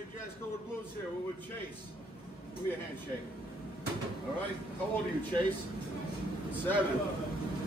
Daddy Jack's Go with Blues here. We're with Chase. Give me a handshake. All right. How old are you, Chase? Seven.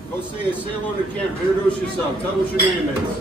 Go say it. Say hello to the camera. Introduce yourself. Tell us what your name is.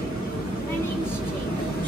My name's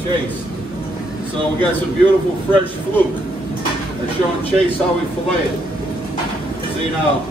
Chase. Chase. So we got some beautiful fresh fluke. I'm showing Chase how we fillet it. See now,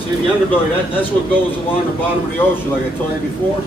see the underbelly, that, that's what goes along the bottom of the ocean, like I told you before.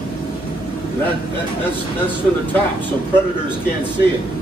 That, that that's that's from the top, so predators can't see it.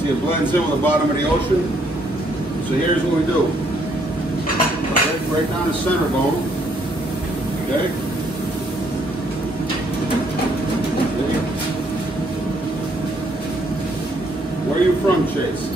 See it blends in with the bottom of the ocean. So here's what we do. Right, down the center bone. Okay? Where are you from, Chase?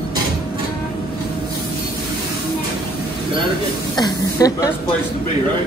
Connecticut? It's the best place to be, right?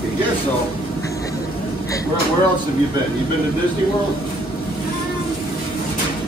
I guess so. Where, where else have you been? You been to Disney World?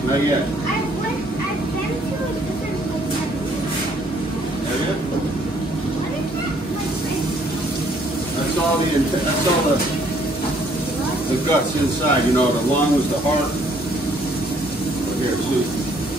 Not yet. I've went, I've been to a different place. Have you? What is that? That's all the that's all the what? the guts inside. You know, the lungs, the heart. Here, see.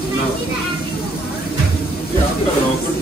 Can I see the actual art? Yeah, I'll cut it open.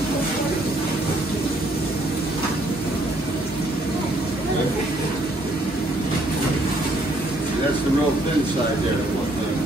See, That's the real thin side there. that one thing.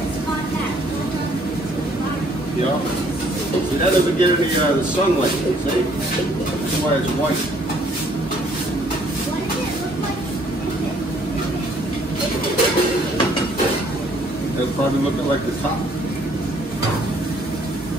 It's got that. Yeah. See, that doesn't get any uh, the sunlight. See? That's why it's white. It'll probably look like the top.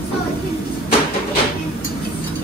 So it can,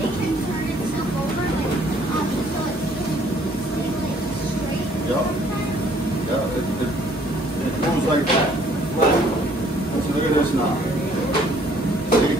it can turn itself over like up so it's stay like straight. Yeah. Yeah, it, it, it goes like that. So look at this now. See?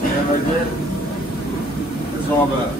See that right? That's all the,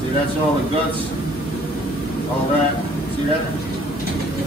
see that's all the guts, all that. See that?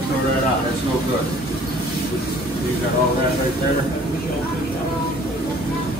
Throw that out, that's no good. See, you got all that right there?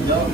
Yep.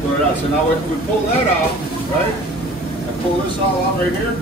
Throw it out. So now we, we pull that out, right? I pull this all out right here.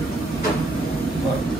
Look.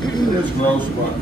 It is gross, but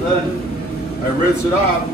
then I rinse it off.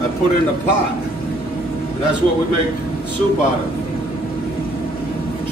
I put it in a pot. And that's what we make soup out of.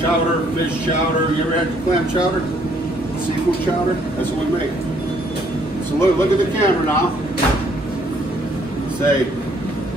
Chowder, fish chowder. You ever had clam chowder? Seafood chowder? That's what we make. So look, look at the camera now. Say,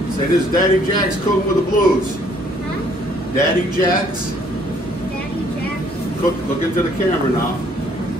say this is Daddy Jack's cooking with the blues. Huh? Daddy Jack's Daddy Jack's, cook. Look into the camera now.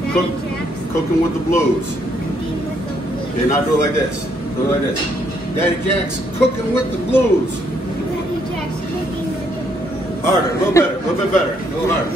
Daddy Cook, Jack's cooking with the blues. cooking with the blue. Okay, now do it like this. Do it like this. Daddy Jack's cooking with the blues. Daddy Jack's cooking with the blue. Harder, a little better, a little bit better, a little harder.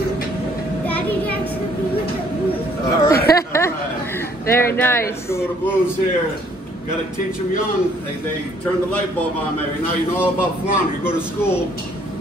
Daddy Jack's cooking with the blue. All right, all right. Very All right, nice. Let's the blues here. Got to teach them young. They, they turn the light bulb on, maybe. Now you know all about flounder. You go to school,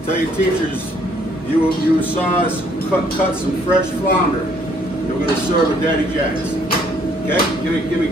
tell your teachers, you you saw us cut, cut some fresh flounder. You're going to serve at Daddy Jack's. Okay? Give me, give me,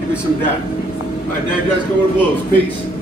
give me some dad. All right, Daddy Jack's go with the blues. Peace.